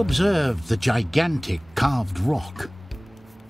Observed the gigantic carved rock.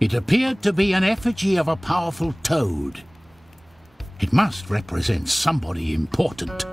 It appeared to be an effigy of a powerful toad. It must represent somebody important.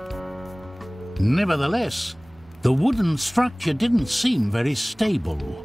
Nevertheless, the wooden structure didn't seem very stable.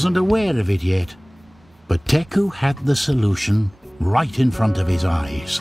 Wasn't aware of it yet, but Teku had the solution right in front of his eyes.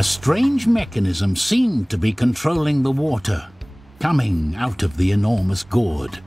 A strange mechanism seemed to be controlling the water, coming out of the enormous gourd.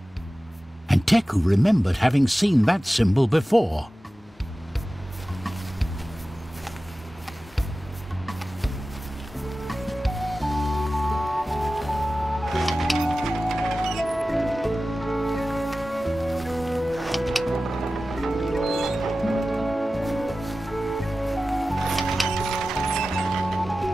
And Teku remembered having seen that symbol before.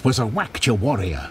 It was a Wakcha warrior.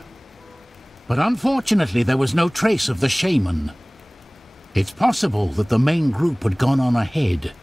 But unfortunately, there was no trace of the shaman. It's possible that the main group had gone on ahead.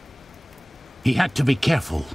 He had to be careful.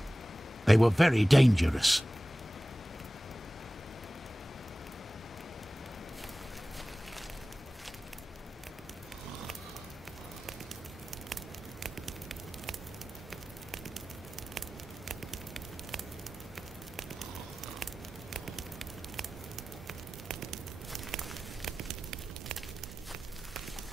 They were very dangerous.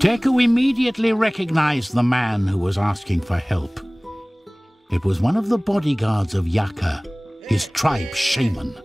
Teku immediately recognized the man who was asking for help. It was one of the bodyguards of Yaka, his tribe shaman.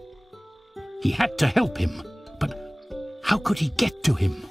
He had to help him, but how could he get to him?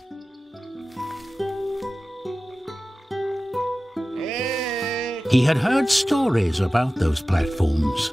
He had heard stories about those platforms.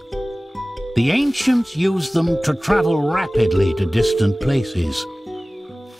The ancients used them to travel rapidly to distant places.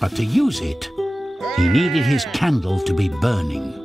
But to use it, he needed his candle to be burning.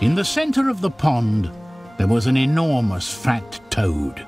In the center of the pond, there was an enormous fat toad.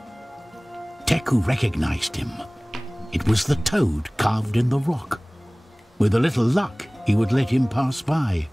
Teku recognized him. It was the toad carved in the rock. With a little luck, he would let him pass by.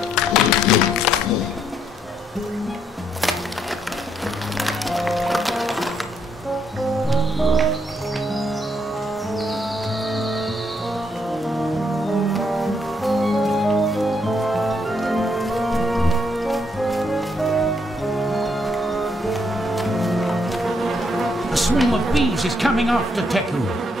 Is coming after Teku.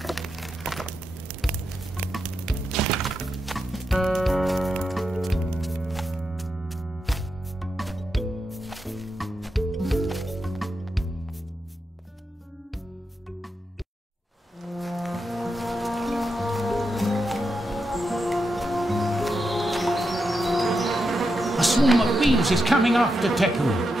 Is coming after Teku.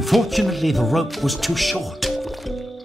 Unfortunately, the rope was too short.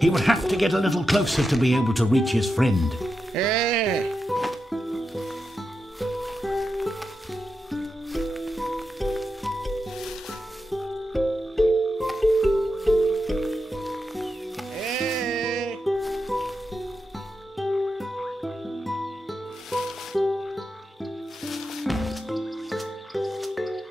He would have to get a little closer to be able to reach his friend.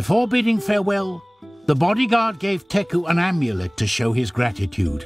Before bidding farewell, the bodyguard gave Teku an amulet to show his gratitude.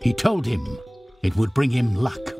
He told him it would bring him luck.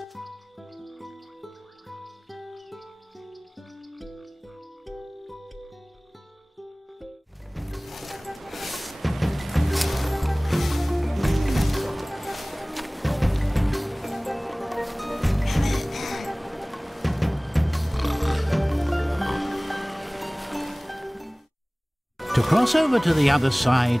To cross over to the other side,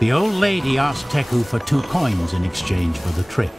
the old lady asked Teku for two coins in exchange for the trip.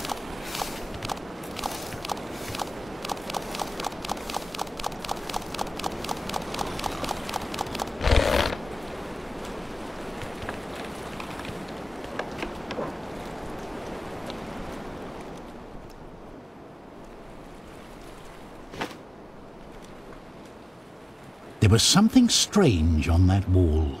There was something strange on that wall.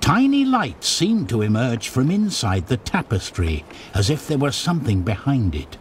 Tiny lights seemed to emerge from inside the tapestry, as if there was something behind it.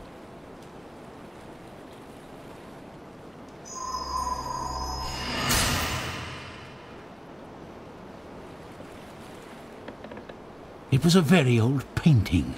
It was a very old painting.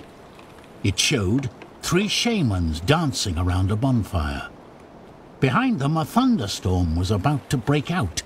It showed three shamans dancing around a bonfire. Behind them, a thunderstorm was about to break out.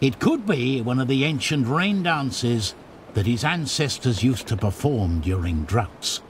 It could be one of the ancient rain dances that his ancestors used to perform during droughts.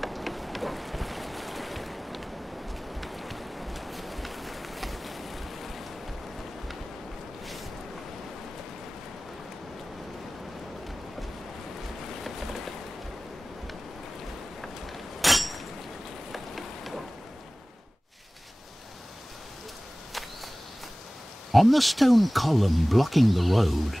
On the stone column blocking the road,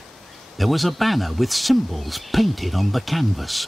there was a banner with symbols painted on the canvas.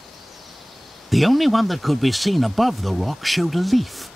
The only one that could be seen above the rock showed a leaf.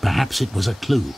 Perhaps it was a clue.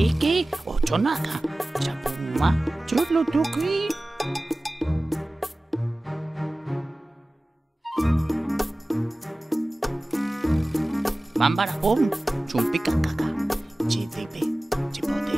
Iki ojo naga, jabu ma, jodlo duki. Mambara om, jumpi kakaka, jidipi, jibode.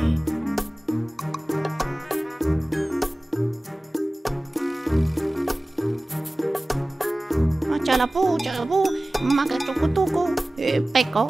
Jalabu, jalabu, maka tuku-tuku, eh, peko.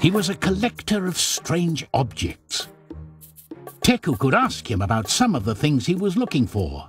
He was a collector of strange objects. Teku could ask him about some of the things he was looking for.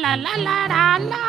La la la la la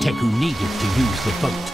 Teku needed to use the boat.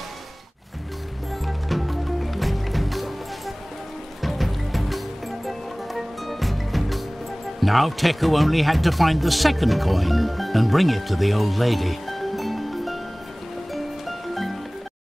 Now Teku only had to find the second coin and bring it to the old lady.